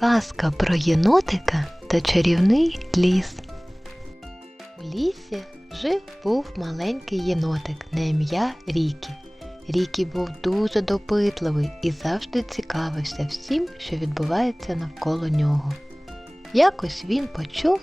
Казка про єнотика та чарівний ліс. У лісі жив був маленький єнотик на ім'я Рікі. Рікі був дуже допитливий і завжди цікавився всім, що відбувається навколо нього. Якось він почув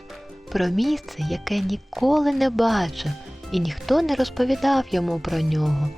про місце, яке ніколи не бачив, і ніхто не розповідав йому про нього.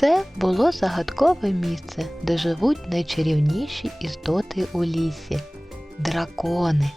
Це було загадкове місце, де живуть найчарівніші істоти у лісі дракони.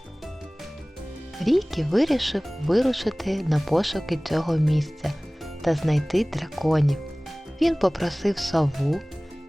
Рікі вирішив вирушити на пошуки цього місця та знайти драконів. Він попросив сову,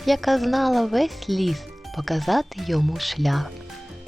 яка знала весь ліс, показати йому шлях.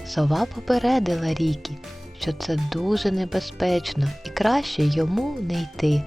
Сова попередила Рікі, що це дуже небезпечно і краще йому не йти.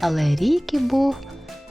Але Рікі був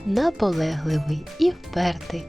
наполегливий і впертий,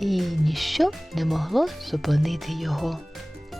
і ніщо не могло зупинити його.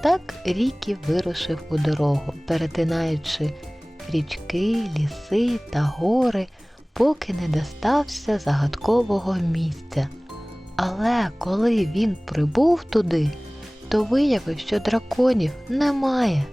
Так Рікі вирушив у дорогу, перетинаючи річки, ліси та гори, поки не достався загадкового місця. Але коли він прибув туди, то виявив, що драконів немає.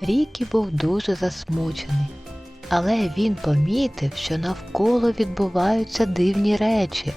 Рікі був дуже засмучений, але він помітив, що навколо відбуваються дивні речі.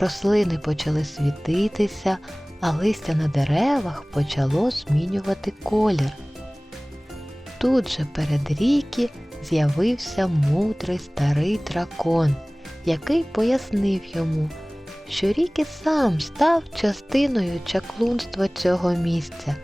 Рослини почали світитися, а листя на деревах почало змінювати колір. Тут же перед Рікі з'явився мудрий старий дракон, який пояснив йому, що Рікі сам став частиною чаклунства цього місця.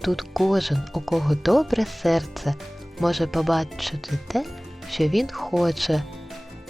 Тут кожен, у кого добре серце, може побачити те, що він хоче.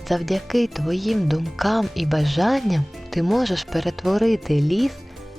Завдяки твоїм думкам і бажанням ти можеш перетворити ліс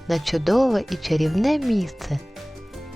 на чудове і чарівне місце.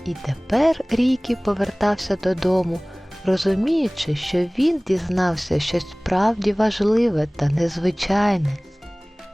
І тепер Рікі повертався додому, розуміючи, що він дізнався щось справді важливе та незвичайне.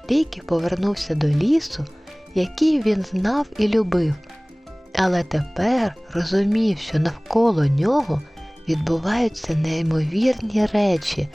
Рікі повернувся до лісу, який він знав і любив, але тепер розумів, що навколо нього відбуваються неймовірні речі,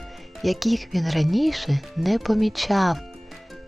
яких він раніше не помічав.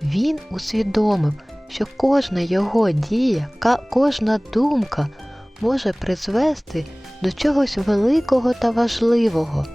Він усвідомив, що кожна його дія, кожна думка може призвести до чогось великого та важливого.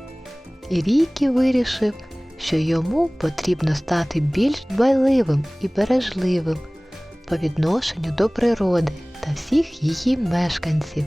І Рікі вирішив, що йому потрібно стати більш дбайливим і бережливим по відношенню до природи та всіх її мешканців.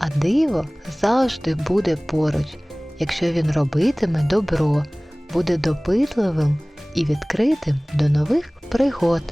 А диво завжди буде поруч, якщо він робитиме добро, буде допитливим і відкритим до нових пригод.